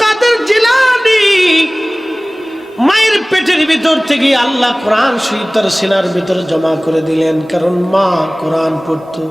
কাদের মায়ের পেটের ভিতর থেকে আল্লাহ কোরআন শরীফ তার সিনার ভিতর জমা করে দিলেন, কারণ মা কোরআন পড়তো।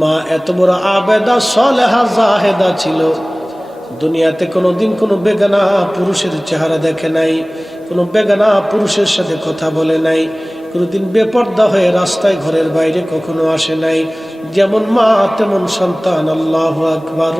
মা এত বড় আবেদা, সলেহা, জাহেদা ছিল। দুনিয়াতে কোনোদিন কোনো বেগানা পুরুষের চেহারা দেখে নাই, কোনো বেগানা পুরুষের সাথে কথা বলে নাই, কোনোদিন বেপর্দা হয়ে রাস্তায় ঘরের বাইরে কখনো আসে নাই। যেমন মা তেমন সন্তান আল্লাহ আকবার।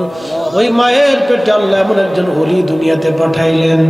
ওই মায়ের পেটে আল্লাহ এমন একজন অলি দুনিয়াতে পাঠাইলেন।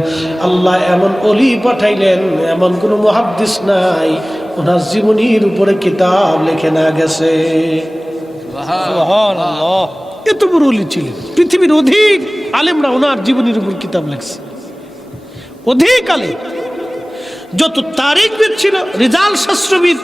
আল্লাহ এমন অলি পাঠাইলেন এমন কোনো মহাদ্দিস নাই। ওনার জীবনীর উপরে কিতাব লেখে না গেছে। এত বড় অলি ছিলেন। পৃথিবীর অধিক আলেমরা ওনার জীবনীর উপর কিতাব লেখছে। অধিক আলেম। যত তারিখবিদ ছিল রেজাল শাস্ত্রবিদ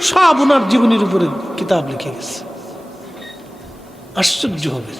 সব ওনার জীবনের উপরে কিতাব লিখে গেছে। আশ্চর্য হবে।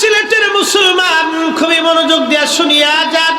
সিলেটের মুসলমান, খুবই মনোযোগ শুনিয়া যান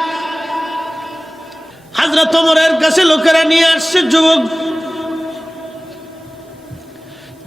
হাজরত ওমরের কাছে লোকেরা নিয়ে আসছে যুবক।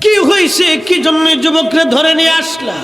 কি হয়েছে কি জন্য যুবকরা ধরে নিয়ে আসলা?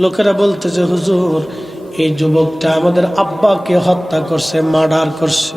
লোকেরা বলতেছে, হুজুর এই যুবকটা আমাদের আব্বাকে হত্যা করছে মার্ডার করছে।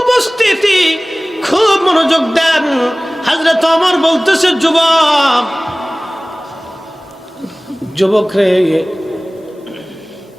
উপস্থিতি খুব মনোযোগ দেন। হাজরত অমর বলতেছে যুবক যুবক রে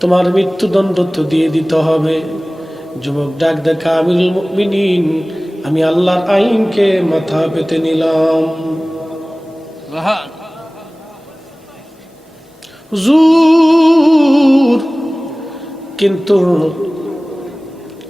তোমার মৃত্যুদণ্ড তো দিয়ে দিতে হবে। যুবক ডাক দেখা মুমিনিন আমি আল্লাহর আইনকে মাথা পেতে নিলাম। হুজুর কিন্তু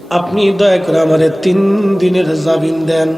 আপনি দয়া করে আমারে তিন দিনের জামিন দেন।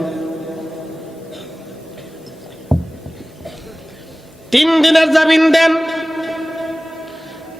তিন দিনের জামিন দেন।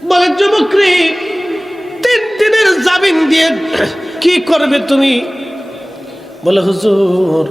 বলে, যুবকরি, তিন দিনের জামিন দিয়ে কি করবে তুমি? বলে, হুজুর,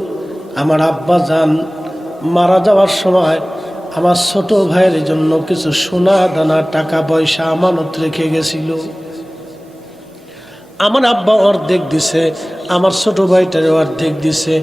আমার আব্বা যান মারা যাওয়ার সময় আমার ছোট ভাইয়ের জন্য কিছু সোনা দানা টাকা পয়সা আমানত রেখে গেছিল। আমার আব্বা অর্ধেক দিছে, আমার ছোট ভাইটারে অর্ধেক দিছে।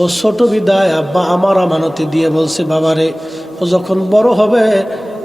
ও ছোট বিদায় আব্বা আমার আমানতে দিয়ে বলছে, বাবারে, ও যখন বড় হবে,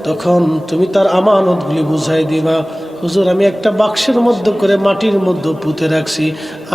তখন তুমি তার আমানতগুলি বুঝাই দিবা। হুজুর, আমি একটা বাক্সের মধ্যে করে মাটির মধ্যে পুঁতে রাখছি।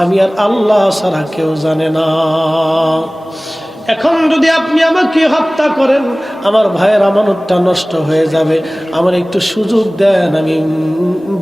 আমি আর আল্লাহ ছাড়া কেউ জানে না। এখন যদি আপনি আমাকে হত্যা করেন আমার ভাইয়ের আমানতটা নষ্ট হয়ে যাবে। আমার একটু সুযোগ দেন, আমি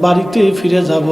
বাড়িতে ফিরে যাব।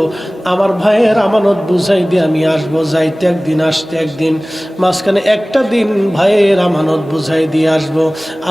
আমার ভাইয়ের আমানত বুঝাই দিয়ে আমি আসব, যাইতে একদিন, আসতে একদিন। মাঝখানে একটা দিন ভাইয়ের আমানত বুঝাই দিয়ে আসব।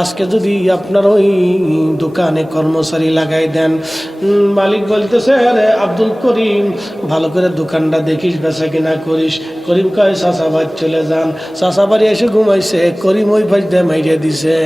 আজকে যদি আপনার ওই দোকানে কর্মচারী লাগাই দেন। মালিক বলতেছে, আরে আব্দুল করিম, ভালো করে দোকানটা দেখিস, বেচা কিনা করিস। করিম কয় চাষাবাদ চলে যান। চাষাবাড়ি এসে ঘুমাইছে, করিম ওই পাশ দিয়ে মাইরে দিছে।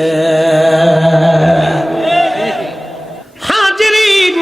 হাজিরিন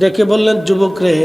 ডেকে বললেন যুবক রে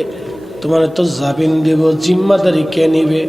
তোমার তো জামিন দিব, জিম্মাদারি কে নিবে?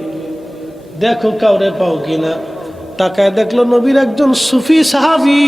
দেখো কাউরে পাও কিনা। তাকায় দেখল নবীর একজন সুফি সাহাবি,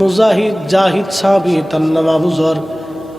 মুজাহিদ জাহিদ সাহাবি, তার নাম আবুজর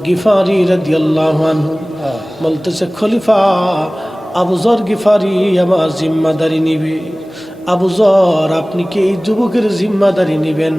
গিফারি রাদিয়াল্লাহু আনহু। বলতেছে, খলিফা আবুজর গিফারি আমার জিম্মাদারি নিবে। আবুজর আপনি কি এই যুবকের জিম্মাদারি নিবেন?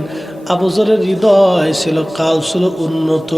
আবুজরের হৃদয় ছিল কাল ছিল উন্নত।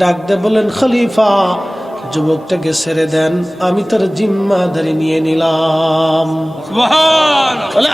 ডাক দে বলেন খলিফা যুবকটাকে ছেড়ে দেন আমি তার জিম্মাদারি নিয়ে নিলাম।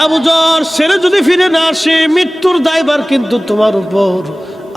আবুজর ছেড়ে যদি ফিরে না আসে মৃত্যুর দায়বার কিন্তু তোমার উপর।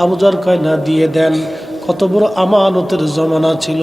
আবুজর কয় না দিয়ে দেন। কত বড় আমানতের জমানা ছিল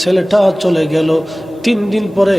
ছেলেটা চলে গেল। তিন দিন পরে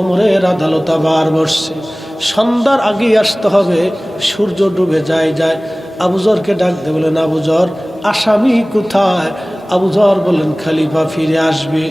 ওমরের আদালত আবার বসছে। সন্ধ্যার আগেই আসতে হবে, সূর্য ডুবে যায় যায়। আবুজরকে ডাক দে বলেন আবুজর আসামি কোথায়? আবুজর বলেন খালিফা ফিরে আসবে।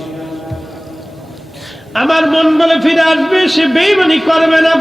আমার মন বলে ফিরে আসবে, সে বেইমানি করবে না।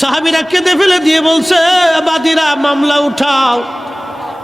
সাহাবিরা কেঁদে ফেলে দিয়ে বলছে, বাদিরা, মামলা উঠাও।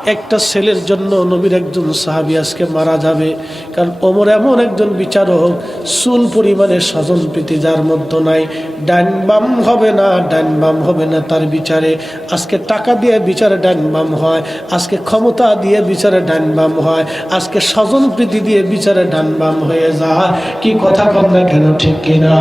একটা ছেলের জন্য নবীর একজন সাহাবি আজকে মারা যাবে। কারণ ওমর এমন একজন বিচারক, চুল পরিমাণে স্বজন প্রীতি যার মধ্যে নাই। ডান বাম হবে না, ডান বাম হবে না তার বিচারে। আজকে টাকা দিয়ে বিচারে ডান বাম হয়, আজকে ক্ষমতা দিয়ে বিচারে ডান বাম হয়, আজকে স্বজন প্রীতি দিয়ে বিচারে ডান বাম হয়ে যায়। কি কথা কম না কেন, ঠিক কিনা?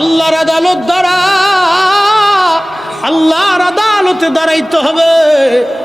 আল্লাহর আদালত দ্বারা, আল্লাহর আদালতে দাঁড়াইতে হবে।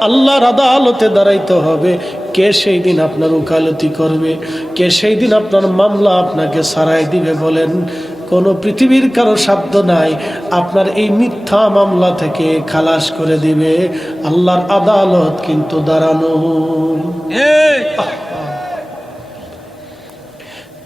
আল্লাহর আদালতে দাঁড়াইতে হবে। কে সেই দিন আপনার উকালতি করবে? কে সেই দিন আপনার মামলা আপনাকে সারাই দিবে বলেন? কোনো পৃথিবীর কারও শব্দ নাই। আপনার এই মিথ্যা মামলা থেকে খালাস করে দিবে। আল্লাহর আদালত কিন্তু দাঁড়ানো।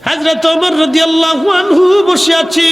হাজরত আনহু বসে আছি।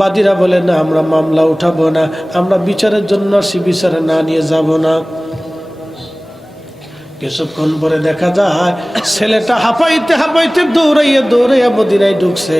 বাদীরা বলে, না, আমরা মামলা উঠাবো না। আমরা বিচারের জন্য আসি বিচারে না নিয়ে যাব না। কিছুক্ষণ পরে দেখা যায়, ছেলেটা হাঁপাইতে হাঁপাইতে দৌড়াইয়া দৌড়াইয়া মদিনায় ঢুকছে।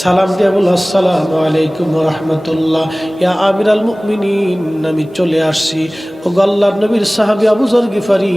সালাম দিয়ে বল আসসালাম আলাইকুম রহমতুল্লাহ। ইয়া আমির আল মুমিনিন, আমি চলে আসছি। ও গল্লার নবীর সাহাবি আবু জর গিফারি,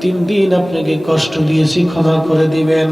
তিন দিন আপনাকে কষ্ট দিয়েছি, ক্ষমা করে দিবেন।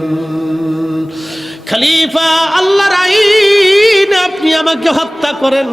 খলিফা, আল্লাহর আইন, আপনি আমাকে হত্যা করেন।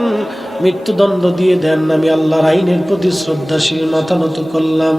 মৃত্যুদণ্ড দিয়ে দেন, আমি আল্লাহর আইনের প্রতি শ্রদ্ধাশীল মাথা নত করলাম।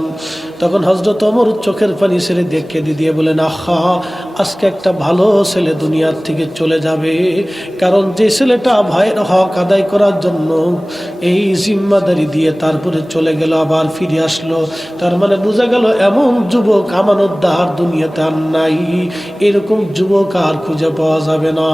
তখন হজরত অমর চোখের পানি ছেড়ে দেখে দিয়ে বলেন আহা আজকে একটা ভালো ছেলে দুনিয়ার থেকে চলে যাবে। কারণ যে ছেলেটা ভাইয়ের হক আদায় করার জন্য এই জিম্মাদারি দিয়ে তারপরে চলে গেল, আবার ফিরে আসলো। তার মানে বোঝা গেল এমন যুবক আমানতদার দুনিয়াতে আর নাই। এরকম যুবক আর খুঁজে পাওয়া যাবে না।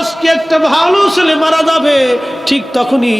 আজকে একটা ভালো ছেলে মারা যাবে। ঠিক তখনই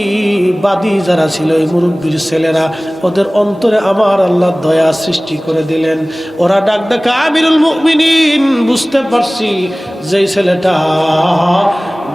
বাদী যারা ছিল, এই মুরব্বীর ছেলেরা, ওদের অন্তরে আমার আল্লাহ দয়া সৃষ্টি করে দিলেন। ওরা ডাক ডাকা, আমিরুল মুমিনিন, বুঝতে পারছি যে ছেলেটা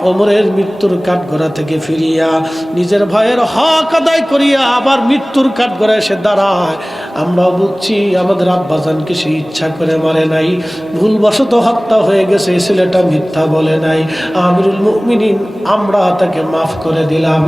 ওমরের মৃত্যুর কাঠগড়া থেকে ফিরিয়া নিজের ভাইয়ের হক আদায় করিয়া আবার মৃত্যুর কাঠগড়া এসে দাঁড়ায়। আমরাও বুঝছি আমাদের আব্বাজানকে সে ইচ্ছা করে মারে নাই। ভুলবশত হত্যা হয়ে গেছে, এই ছেলেটা মিথ্যা বলে নাই। আমিরুল মুমিনিন, আমরা তাকে মাফ করে দিলাম।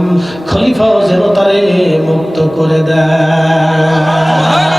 খলিফাও যেন তারে মুক্ত করে দেয়।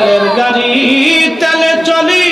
তেলের গাড়ি, তেলে চলি।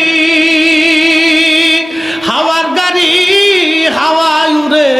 হাওয়ার গাড়ি হাওয়ায় উড়ে।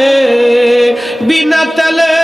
বিনা তেলে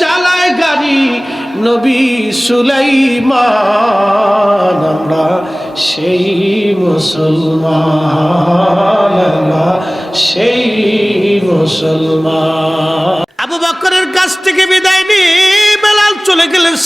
চালায় গাড়ি নবী সুলাইমান। আমরা সেই মুসলমান সেই মুসলমান। আবু বকরের কাছ থেকে বিদায় নিয়ে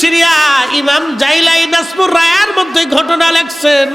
সিরিয়া, ইমাম জাইলাই নাসপুর রায়ার মধ্যে ঘটনা লেখছেন।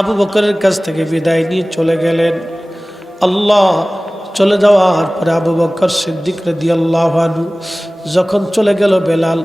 আবু বকরের কাছ থেকে বিদায় নিয়ে চলে গেলেন। আল্লাহ চলে যাওয়ার পরে আবু বকর সিদ্দিক রেদি আল্লাহ যখন চলে গেল বেলাল,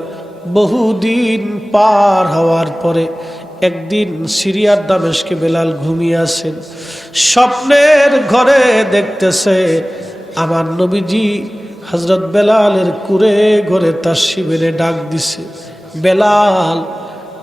বহুদিন পার হওয়ার পরে একদিন সিরিয়ার দামেশকে বেলাল ঘুমিয়ে আসেন। স্বপ্নের ঘরে দেখতেছে, আমার নবীজি হজরত বেলালের কুরে ঘরে তার শিবিরে ডাক দিছে, বেলাল,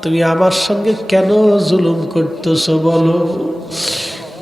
তুমি আমার সঙ্গে কেন জুলুম করতেছো বলো?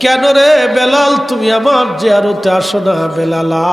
কেন রে বেলাল, তুমি আমার জিয়ারতে আসো না বেলালা,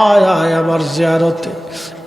আয় আয় আমার জিয়ারতে।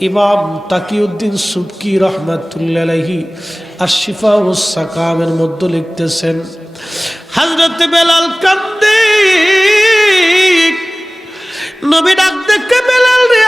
ইমাম তাকিউদ্দিন সুবকি রহমাতুল্লাহি আর শিফা সাকামের মধ্যে লিখতেছেন হজরত বেলাল কান্দে নবী ডাক দেখে বেলাল রে।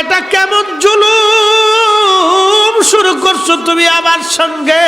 এটা কেমন জুলুম শুরু করছ তুমি আমার সঙ্গে?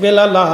বেলালা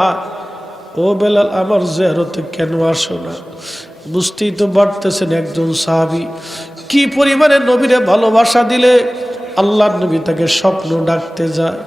ও বেলাল, আমার জেরতে কেন আসো না? বুঝতেই তো পারতেছেন একজন সাহাবি। কি পরিমাণে নবীরে ভালোবাসা দিলে আল্লাহর নবী তাকে স্বপ্ন ডাকতে যায়।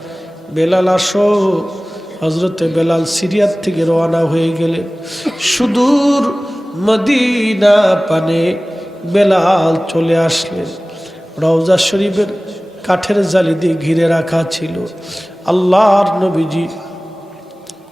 বেলাল, আসো। হজরতে বেলাল সিরিয়ার থেকে রওনা হয়ে গেলে সুদূর মদিনা পানে বেলাল চলে আসলেন। রওজা শরীফের কাঠের জালি দিয়ে ঘিরে রাখা ছিল। আল্লাহর নবীজি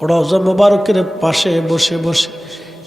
রওজা মোবারকের পাশে বসে বসে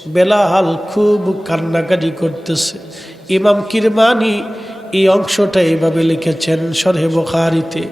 বেলাল খুব কান্নাকাটি করতেছে। ইমাম কিরমানি এই অংশটা এইভাবে লিখেছেন সরহে বখারিতে।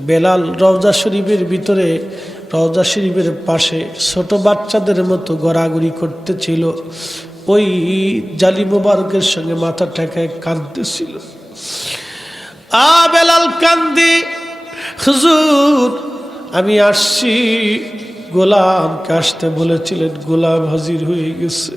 বেলাল রওজা শরীফের ভিতরে, রওজা শরীফের পাশে ছোট বাচ্চাদের মতো গড়াগড়ি করতেছিল। ওই জালি মুবারকের সঙ্গে মাথা ঠেকায় কাঁদতেছিল। আ বেলাল কান্দি, হুজুর, আমি আসছি। গোলামকে আসতে বলেছিলেন, গোলাম হাজির হয়ে গেছে।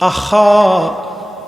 আহা,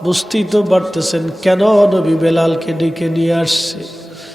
বুঝতেই তো পারতেছেন কেন নবী বেলালকে ডেকে নিয়ে আসছে।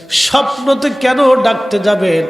স্বপ্নতে কেন ডাকতে যাবেন?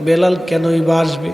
বেলাল কেনই বা আসবে?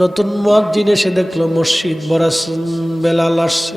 নতুন মুয়াজ্জিন এসে দেখল মসজিদ, বরাস বেলাল আসছে,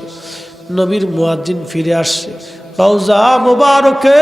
নবীর মুয়াজ্জিন ফিরে আসছে। রওজা মুবারকে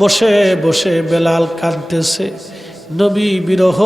বসে বসে বেলাল কাঁদতেছে। নবী বিরহ,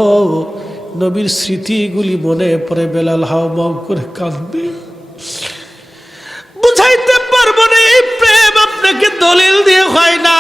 নবীর স্মৃতিগুলি মনে পড়ে, বেলাল হাও মাও করে কাঁদবে। বুঝাইতে পারব না, এই প্রেম আপনাকে দলিল দিয়ে হয় না।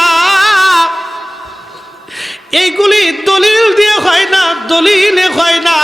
এইগুলি দলিল দিয়ে হয় না, দলিলে হয় না।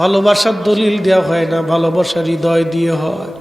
ভালোবাসার দলিল দেওয়া হয় না, ভালোবাসার হৃদয় দিয়ে হয়।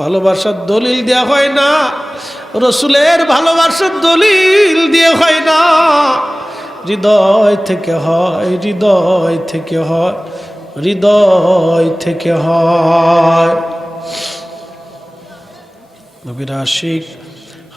ভালোবাসার দলিল দেওয়া হয় না, রসুলের ভালোবাসার দলিল দিয়ে হয় না। হৃদয় থেকে হয়, হৃদয় থেকে হয়, হৃদয় থেকে হয়। নবীর আশিক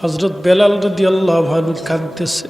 হজরত বেলাল রদি আল্লাহ ভানু কাঁদতেছে।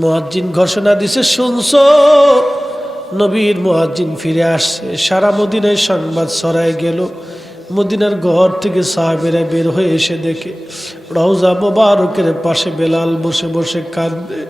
মুয়াজ্জিন ঘোষণা দিছে, শুনছো নবীর মুয়াজ্জিন ফিরে আসছে। সারা মদিনায় সংবাদ ছড়ায় গেল। মদিনার ঘর থেকে সাহেবেরা বের হয়ে এসে দেখে, রওজা মোবারকের পাশে বেলাল বসে বসে কাঁদবে।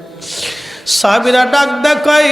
সাহেবেরা, ডাক দেখাই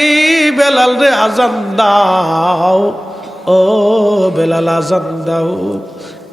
বেলাল রে, আজান দাও। ও বেলাল, আজান দাও।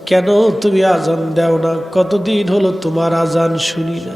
কেন তুমি আজান দাও না? কতদিন হলো তোমার আজান শুনি না।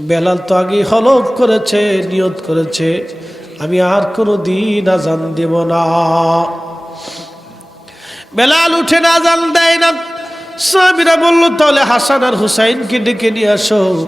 বেলাল তো আগে হলফ করেছে, নিয়ত করেছে। আমি আর কোনো দিন আজান দেব না। বেলাল উঠে না আজান দেয় না। সাহাবিরা বলল, তাহলে হাসান আর হুসাইনকে ডেকে নিয়ে আসো।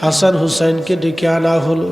হাসান হুসাইনকে ডেকে আনা হলো।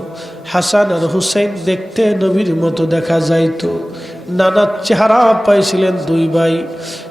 হাসান আর হুসাইন দেখতে নবীর মতো দেখা যাইতো। নানা চেহারা পাইছিলেন দুই ভাই।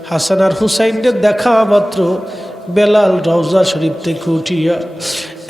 হাসান আর হুসাইনকে দেখা মাত্র বেলাল রওজা শরীফ থেকে উঠিয়া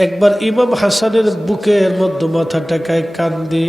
একবার ইমাম হাসানের বুকের মধ্যে মাথা টাকায় কান্দে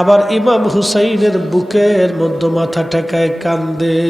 আবার ইমাম হুসাইনের বুকের মধ্যে মাথা ঠেকায় কান্দে।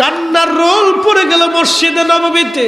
কান্নার রোল পড়ে গেল মসজিদে নবমীতে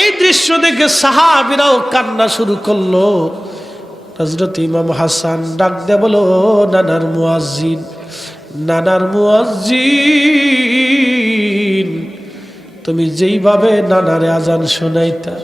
এই দৃশ্য দেখে সাহাবিরাও কান্না শুরু করল। হজরত ইমাম হাসান ডাক দে বলো নানার মুয়াজ্জিন নানার মুয়াজ্জিন, তুমি যেইভাবে নানারে আজান শোনাইতা,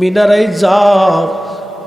মিনারাই যাও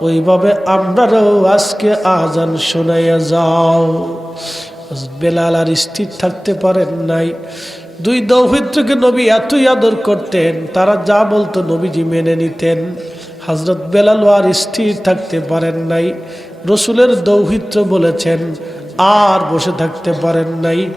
ওইভাবে আমরাও আজকে আজান শোনাইয়া যাও। বেলাল আর স্থির থাকতে পারেন নাই। দুই দৌহিত্রকে নবী এতই আদর করতেন, তারা যা বলতো নবীজি মেনে নিতেন। হজরত বেলাল আর স্থির থাকতে পারেন নাই। রসুলের দৌহিত্র বলেছেন, আর বসে থাকতে পারেন নাই।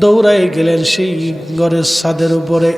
দৌড়াই গেলেন সেই ঘরের ছাদের উপরে।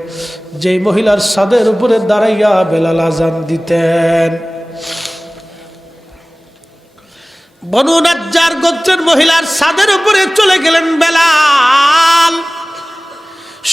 যেই মহিলার ছাদের উপরে দাঁড়াইয়া বেলাল আজান দিতেন। বনু নাজ্জার গোত্রের মহিলার ছাদের উপরে চলে গেলেন বেলাল।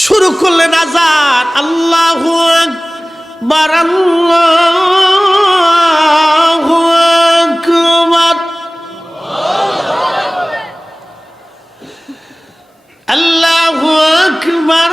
শুরু করলেন আজান আল্লাহ আল্লাহু আকবার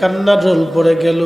কান্নার রোল পড়ে গেল।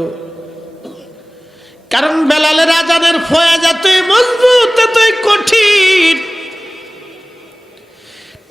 কারণ বেলালের আজানের ফয়া যতই মজবুত এতই কঠিন।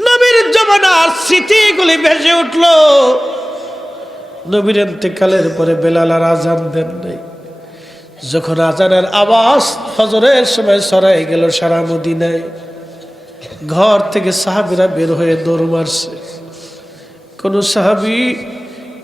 নবীর জমানার স্মৃতিগুলি ভেসে উঠল। নবীর এতেকালের পরে বেলাল আর আজান দেন নাই। যখন আজানের আওয়াজ ফজরের সময় সরাই গেল সারা মদিনায়, ঘর থেকে সাহাবিরা বের হয়ে দৌড় মারছে। কোন সাহাবি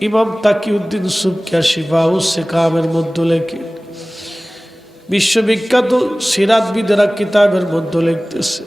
ইমাম তাকিউদ্দিন সুবকিয়া শিফাউসে কামের মধ্যে লেখে বিশ্ববিখ্যাত সিরাজবিদেরা কিতাবের মধ্যে লিখতেছে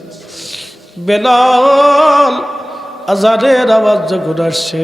বেলাল আজানের আওয়াজ যখন আসছে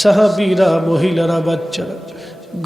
সাহাবিরা, মহিলারা, বাচ্চারা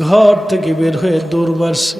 ঘর থেকে বের হয়ে দৌড় মারছে।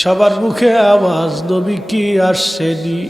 সবার মুখে আওয়াজ, নবী কি আসছেনি?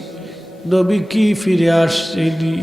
নবী কি ফিরে আসছেনি?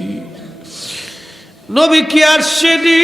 নবী কি আসছেনি?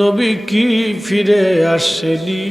নবী কি ফিরে আসেনি?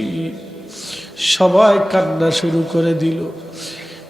সবাই কান্না শুরু করে দিল।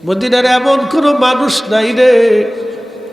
মদিনার এমন কোনো মানুষ নাই রে,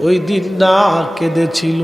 ওই দিন না কেঁদেছিল।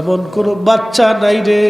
এমন কোনো বাচ্চা নাই রে,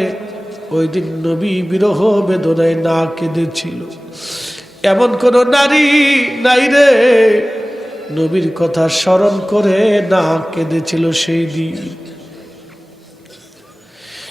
ওই দিন নবী বিরহ বেদনায় না কেঁদেছিল। এমন কোনো নারী নাই রে, নবীর কথা স্মরণ করে না কেঁদেছিল সেই দিন।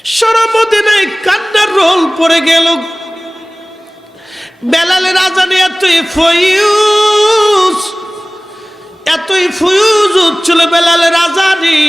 সরমদিনে কান্নার রোল পড়ে গেল। বেলালের আজানে এতই ফয়ুজ এতই ফয়ুজ উঠছিল বেলালের আজানি।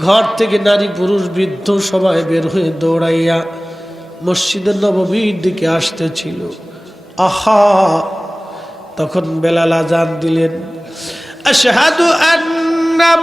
ঘর থেকে নারী পুরুষ বৃদ্ধ সবাই বের হয়ে দৌড়াইয়া মসজিদের নবমীর দিকে আসতেছিল। আহা! তখন বেলাল আজান দিলেন, আশহাদু আন্না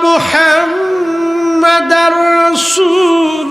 মুহাম্মাদার রাসূলুল্লাহ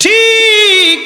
ঠিক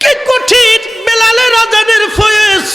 কি কঠিন বেলালের আজানের ফয়েজ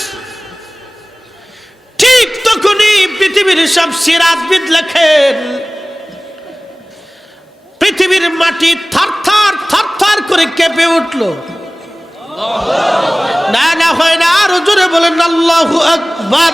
ঠিক তখনই পৃথিবীর সব সিরাজবিদ লেখেন। পৃথিবীর মাটি থারথার করে কেঁপে উঠল। না না হয় না, আরও জোরে বলেন, আল্লাহ আকবার।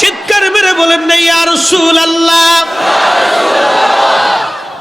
চিৎকার মেরে বলেন না ইয়া রাসূলুল্লাহ।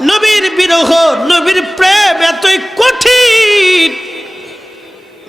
নবীর বিরহ, নবীর প্রেম এতই কঠিন।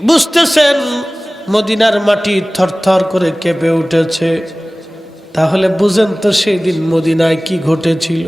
বুঝতেছেন, মদিনার মাটি থরথর করে কেঁপে উঠেছে। তাহলে বুঝেন তো সেই দিন মদিনায় কি ঘটেছিল।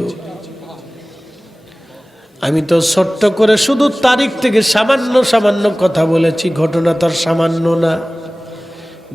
আমি তো ছোট্ট করে শুধু তারিখ থেকে সামান্য সামান্য কথা বলেছি, ঘটনা তার সামান্য না।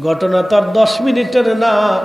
ঘটনা তার দশ মিনিটের না।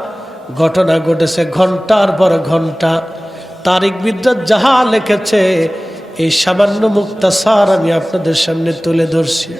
ঘটনা ঘটেছে ঘণ্টার পর ঘণ্টা। তারিখ বিদ্যা যাহা লিখেছে, এই সামান্য মুক্তা মুক্তাসার আমি আপনাদের সামনে তুলে ধরছি।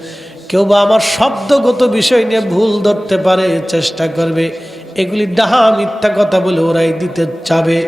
কেউ বা আমার শব্দগত বিষয় নিয়ে ভুল ধরতে পারে, চেষ্টা করবে। এগুলি ডাহা মিথ্যা কথা বলে ওরাই দিতে চাবে।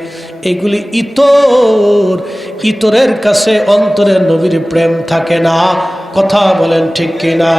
এগুলি ইতর, ইতরের কাছে অন্তরের নবীর প্রেম থাকে না। কথা বলেন ঠিক কিনা?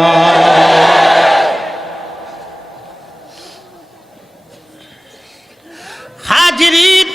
হাজিরিন,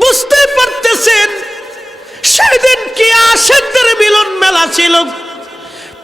বুঝতে পারতেছেন, সেদিন কি আশেকদের মিলন মেলা ছিল?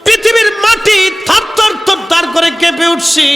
পৃথিবীর মাটি থারথর থরথর করে কেঁপে উঠছি।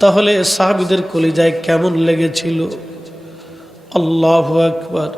তাহলে সাহাবিদের কলিজায় কেমন লেগেছিল? আল্লাহ একবার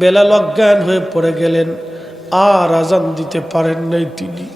বেলাল অজ্ঞান হয়ে পড়ে গেলেন, আর আজান দিতে পারেন নাই তিনি।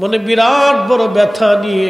মনে বিরাট বড় ব্যথা নিয়ে,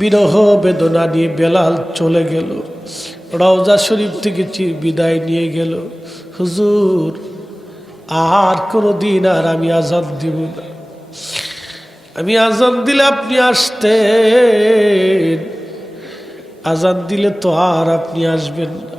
বিরহ বেদনা নিয়ে বেলাল চলে গেল। রওজা শরীফ থেকে বিদায় নিয়ে গেল। হুজুর, আর কোনো দিন আর আমি আজাদ দিব না। আমি আজান দিলে আপনি আসতেন। আজান দিলে তো আর আপনি আসবেন না।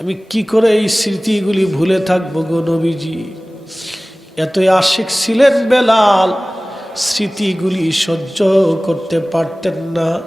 আমি কি করে এই স্মৃতিগুলি ভুলে থাকব গো নবীজি? এতই আশিক ছিলেন বেলাল, স্মৃতিগুলি সহ্য করতে পারতেন না।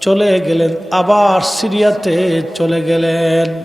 চলে গেলেন, আবার সিরিয়াতে চলে গেলেন।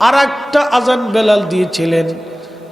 আর একটা আজান বেলাল দিয়েছিলেন।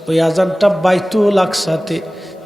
ওই আজানটা বাইতুল আকসাতে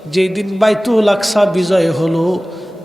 যেই দিন বাইতুল আকসা বিজয় হলো,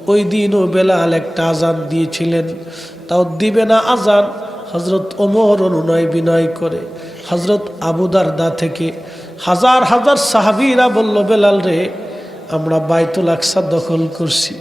ওই দিনও বেলাল একটা আজান দিয়েছিলেন। তাও দিবে না আজান হজরত ওমর অনুনয় বিনয় করে। হজরত আবুদারদা থেকে হাজার হাজার সাহাবিরা বলল, বেলাল রে, আমরা বাইতুল আকসা দখল করছি।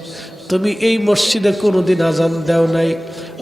তুমি এই মসজিদে কোনোদিন আজান দেও নাই।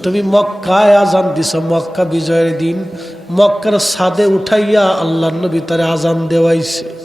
তুমি মক্কায় আজান দিছ, মক্কা বিজয়ের দিন। মক্কার সাদে উঠাইয়া আল্লাহ নবী তারে আজান দেওয়াইছে।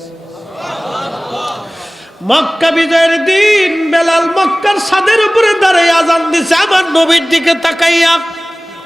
মক্কা বিজয়ের দিন বেলাল মক্কার সাদের উপরে দাঁড়াই আজান দিছে আমার নবীর দিকে তাকাইয়া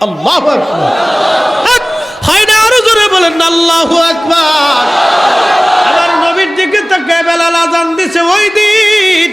আল্লাহ হয় না আরও জোরে বলেন, আল্লাহ আকবার। আমার নবীর দিকে তাকায় বেলাল আজান দিছে, ওই দিন।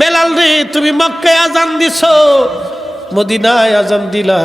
বেলাল রে, তুমি মক্কায় আজান দিছ, মদিনায় আজান দিলা।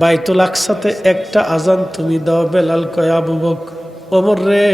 বাইতুল আকসাতে একটা আজান তুমি দাও, বেলাল কয়, আবু বক ওমর রে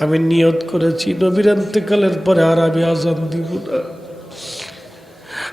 আমি নিয়ত করেছি নবীর অন্তকালের পরে আর আমি আজান দিব না।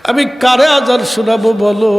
আমি কারে আজান শোনাবো বলো?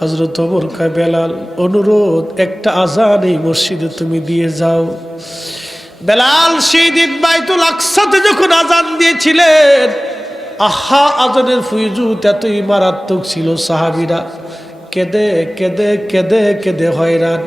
হজরত কয় বেলাল, অনুরোধ, একটা আজান এই মসজিদে তুমি দিয়ে যাও। বেলাল সেই দিন বাইতুল আকসাতে যখন আজান দিয়েছিলেন, আহা, আজানের ফুইজুত এতই মারাত্মক ছিল সাহাবিরা। কেঁদে কেঁদে কেঁদে কেঁদে হয়রান।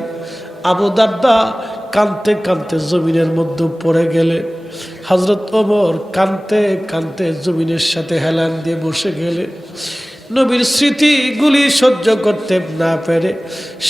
আবু দাদ্দা কানতে কানতে জমিনের মধ্যে পড়ে গেলে হজরত ওমর কানতে কানতে জমিনের সাথে হেলান দিয়ে বসে গেলে নবীর স্মৃতিগুলি সহ্য করতে না পেরে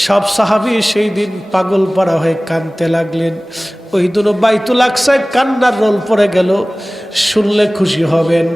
সব সাহাবি সেই দিন পাগল পাড়া হয়ে কানতে লাগলেন। ওই দুটো বাইতুল আকসায় কান্নার রোল পড়ে গেল। শুনলে খুশি হবেন,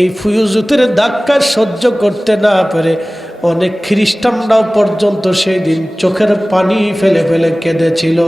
এই ফুয়ুজুতের ধাক্কা সহ্য করতে না পেরে অনেক খ্রিস্টানরাও পর্যন্ত সেই দিন চোখের পানি ফেলে ফেলে কেঁদেছিল।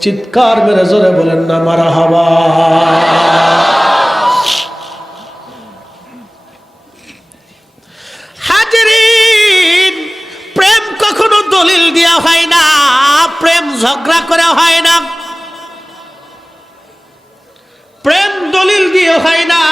চিৎকার মেরে জোরে বলেন, না, মারা হাওয়া হাজিরিন প্রেম কখনো দলিল দেওয়া হয় না প্রেম ঝগড়া করা হয় না প্রেম দলিল দিয়ে হয় না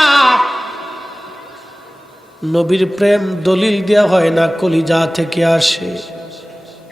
নবীর প্রেম দলিল দেওয়া হয় না, কলিজা থেকে আসে।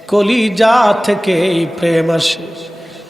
কলিজা থেকে এই প্রেম আসে।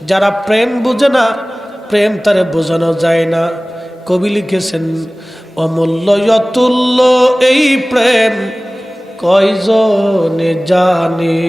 যারা প্রেম বুঝে না, প্রেম তারে বোঝানো যায় না। কবি লিখেছেন, অমূল্য অতুল্য এই প্রেম কয়জনে জানে?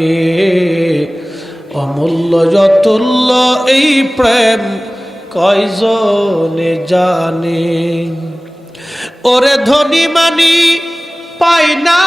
অমূল্য অতুল্য এই প্রেম কয়জনে জানে? ওরে ধনী মানি পাই না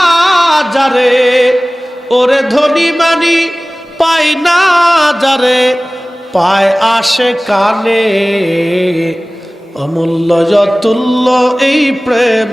যারে, ওরে ধনী মানি পাই না যারে পায় আসে কানে। অমূল্য যতুল্য এই প্রেম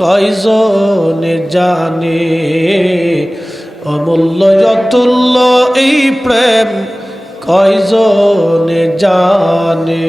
কয়জনে জানে? অমূল্য যতুল্য এই প্রেম কয়জনে জানে?